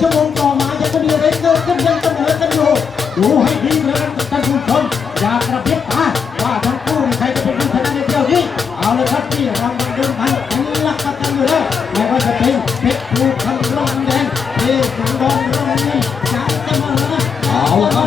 ชั่วโมงต่อมายังไม่มีอะไรเกิดขึ้นยังเสมอกันอยู่ดูให้ดีเลยกันท่านผู้ชมอย่ากระพริบตาว่าทั้งคู่ใครจะเป็นผู้ชนะในเที่ยวนี้เอาเลยครับที่รางวัลเดิมพันเป็นหลักประกันอยู่แล้วไม่ว่าจะเป็นเพชรภูคำรางแดงเทสังดอนรางวัลเงินยังเสมอนะเอาละครับ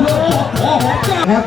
โอ้โหครับ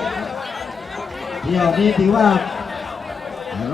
เที่ยวนี้ถือว่า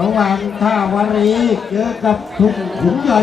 ระหว่างท่าวารีเจอกับทุกขุนใหญ่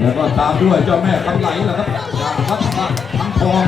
แล้วก็ตามด้วยเจ้าแม่คำไหลแหละครับจากวัดพระทั้งทอง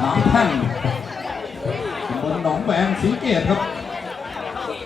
หนองแท่งบลหนองแบงสีเกตครับ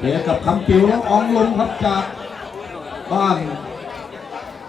เดียกับคำปิวแล้วอองลมครับจากบ้าน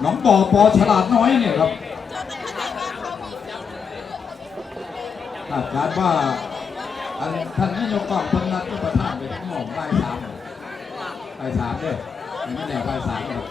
หนองบ่อปอฉลาดน้อยเนี่ยครับคาดการว่าอันท่านนายกกองพนัดก็ประทานไปทั้งหมดไล่สามไล่สามด้วยไม่แน่ไล่สามครับ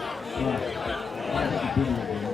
ไล่ได้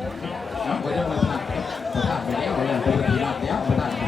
กี่ปีเลยนะก็จะมาทานประทานไปแล้วเลยเป็นทีรับแล้วประทานไป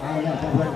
เอาแล้วครับเพื่อน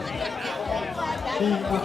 นี่ครับ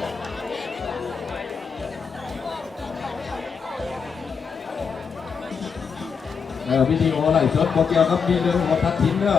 เออวิดีโอไล่สดโปรเกียวครับมีเรื่องของทัดทิ้นเด้อ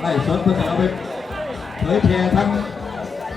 ไล่สดเพื่อจะเอาไปเผยแพร่ทั้ง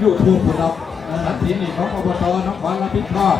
ยูทูบคุณเราทัดทิ้นนี่ของอบตน้องขวัญรับผิดชอบ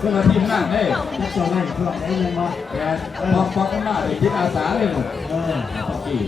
เพื่อทีมงานได้จะจอไล่พวกได้ยังบ่แกพอพอข้างหน้าเลยจิตอาสาเลยหนูเออปกี้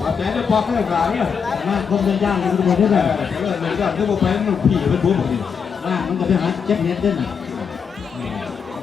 พอใจได้พอข้างหลังเนี่ยมาคงจะย่างกันทุกคนได้เอเลอยเลิกเลยก็คือบอกไปหนุ่มผีเป็นผู้หมดนี่ว่างมันก็ไปหาเจ็บเน็ตด้วยน่ะ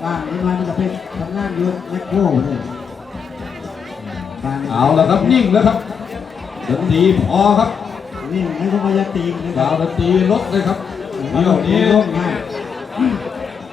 ว่างนี่มันก็ไปทำงานอยู่แมคโครเลยบ้านเอาละครับนิ่งแล้วครับดนตรีพอครับนี่ไม่ต้องมายาตีนนะคดารัวบดนตรีลดเลยครับเดี๋ยวนี้ร่วมงาน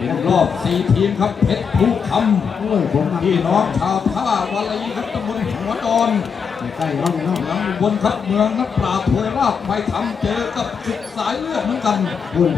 เป็นรอบสี่ทีมครับเพชรภูคโอ้ยผมมาำพี่น้องชาวท่าวาลีครับตำบลหัวดอนใกล้ห้องน้องหลังอุบนครับเมืองนักปราชญ์ถวยราบไปทำเจอกับศึกสายเลือดเหมือนกัน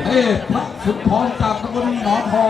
เทพพระสุดทรจากตำบลหนองพอ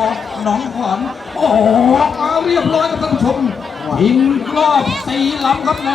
หนองขอนโอ้โหมาเรียบร้อยครับท่านผู้ชมยิงรอบสี่ลำครับใน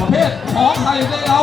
ประเภทขอไข่ได้เรา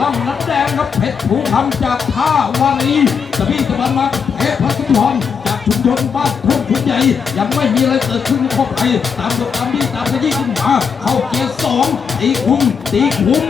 ลำนัดแดงครับเพชรภูคำจากท่าวาลีสบีสบันมาเทพพระสุดทรจาก ชุมชนบ้านทุ่งชุนใหญ่ ยังไม่มีอะไรเกิดขึ้นในครอบครัวตามยกตามที่ตามขยี้ขึ้นมาเข้าเกียร์สองตีคุ้มตีคุ้ม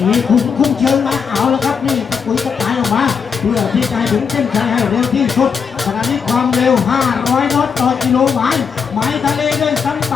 มีคุณคุ้มเชิญมาเอาแล้วครับนี่ตะกุยตะกายออกมาเพื่อที่จะให้ถึงเส้นชัยให้เร็วที่สุดขณะนี้ความเร็ว 500 นอตต่อกิโลไม้ไม้ทะเลด้วยซ้ำไป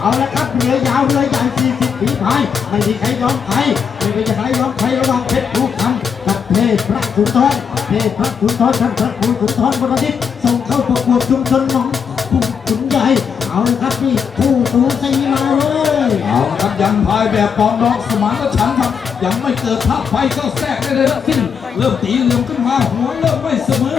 เอาละครับเรือยาวเรือใหญ่40ฝีพายไม่มีใครยอมใครไม่มีใครยอมใครระหว่างเพชรภูคำกับเทพพระสุนทร เทพพระสุนทรท่านพระครูสุนทรบรดิตส่งเข้าประกวดชุมชนหนองปุ่มขุนใหญ่เอาละครับนี่คู่ตูซีมาเลยเอาละครับยังพายแบบปองดองสมานฉันท์ครับ ยังไม่เกิดทักไฟก็แทรกได้เลยทั้งสิ้นเริ่มตีเหลื่อมขึ้นมาหัวเริ่มไม่เสมอ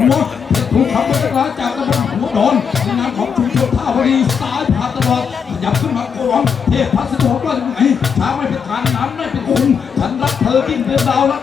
หัวเพชรภูคำบรรยากาศจากตำบลหัวดอนในนามของชุมชนท่าวรีสายผ่านตลอดขยับขึ้นมาก่อนเทพพัสดุ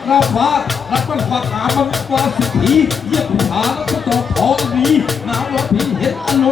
เป็นดาฟ้ารักมันกว่าขามันกวาสิทธิเยี่ยมขาแล้วก็ตอกทองนี้น้ำร้อนผีเห็นอันโล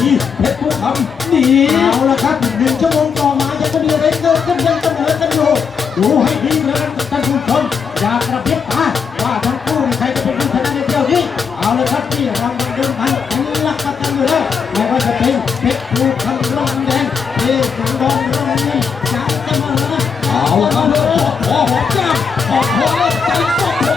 นีเพชรผู้คำหนีเอาละครับหนึ่งชั่วโมงต่อมายังไม่มีอะไรเกิดขึ้นยังเสมอกันอยู่ดูให้ดีเลยกันท่านผู้ชมอย่ากระพริบตา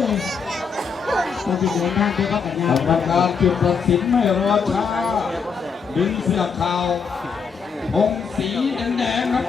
แดงแล้วเราจะเดินทางไปพักกันยากรรมการจุดตัดสินไม่รอช้าดึงเสื้อขาวธงสีแดงๆครับ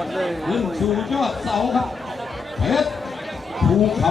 ขึ้นชูยอดเสาครับเพชรภูค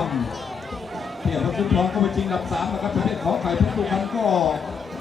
ำเทียบพระสุนทรก็ไปชิงดับสามนะครับประเภทขอไข่เพชรภูคำก็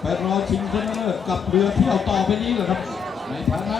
ไปรอชิงชนะเลิศกับเรือเที่ยวต่อไปนี้แหละครับในฐานะ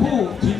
ผู้ชิง